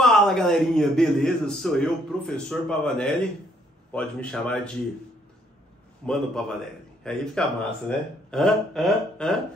Fala galerinha, beleza? Sou eu, professor Pavanelli. Pode me chamar de Mano Pavanelli. Aí fica massa, né? Hã? Hã? Hã?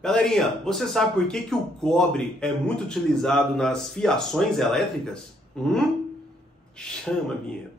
Galerinha, você sabe por que, que o cobre é muito utilizado nas fiações elétricas? Hum? Chama a vinheta.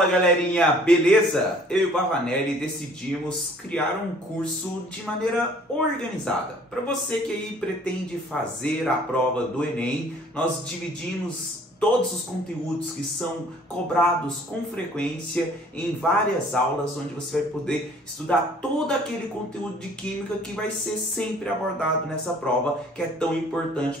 Galerinha, beleza? Eu e o Pavanelli decidimos criar um curso de maneira organizada. Para você que aí pretende fazer a prova do Enem, nós dividimos todos os conteúdos que são cobrados com frequência em várias aulas, onde você vai poder estudar todo aquele conteúdo de química que vai ser sempre abordado nessa prova, que é tão importante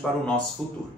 para o nosso futuro.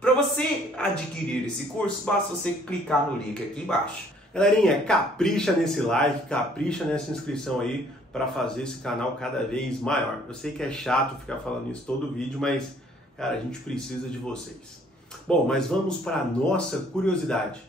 Para você adquirir esse curso, basta você clicar no link aqui embaixo. Galerinha, capricha nesse like, capricha nessa inscrição aí para fazer esse canal cada vez maior. Eu sei que é chato ficar falando isso todo vídeo, mas cara, a gente precisa de vocês. Bom, mas vamos para a nossa curiosidade.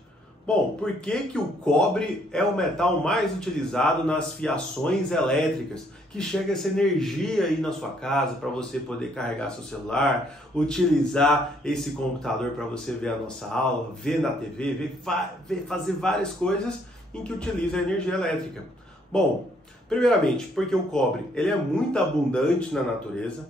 Bom, por que, que o cobre é o metal mais utilizado nas fiações elétricas? Que chega essa energia aí na sua casa para você poder carregar seu celular, utilizar esse computador para você ver a nossa aula, ver na TV, ver, ver, fazer várias coisas em que utiliza a energia elétrica. Bom, primeiramente, porque o cobre ele é muito abundante na natureza.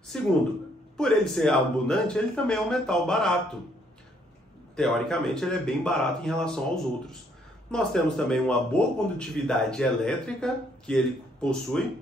Segundo, por ele ser abundante, ele também é um metal barato teoricamente, ele é bem barato em relação aos outros. Nós temos também uma boa condutividade elétrica que ele possui,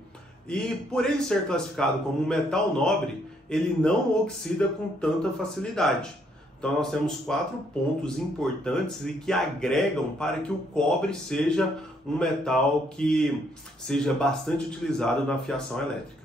e por ele ser classificado como um metal nobre, ele não oxida com tanta facilidade. Então nós temos quatro pontos importantes e que agregam para que o cobre seja um metal que seja bastante utilizado na fiação elétrica.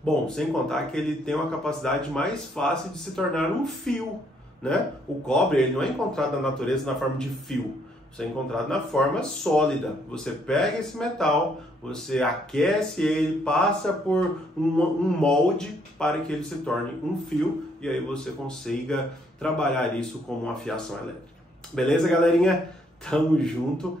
Bom, sem contar que ele tem uma capacidade mais fácil de se tornar um fio né? O cobre ele não é encontrado na natureza na forma de fio, você é encontrado na forma sólida. Você pega esse metal, você aquece ele, passa por um, um molde para que ele se torne um fio e aí você consiga trabalhar isso como uma fiação elétrica. Beleza, galerinha? Tamo junto,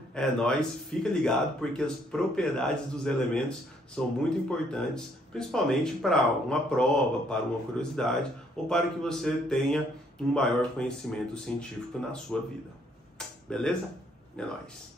é nós. Fica ligado porque as propriedades dos elementos são muito importantes, principalmente para uma prova, para uma curiosidade ou para que você tenha um maior conhecimento científico na sua vida. Beleza? É nóis.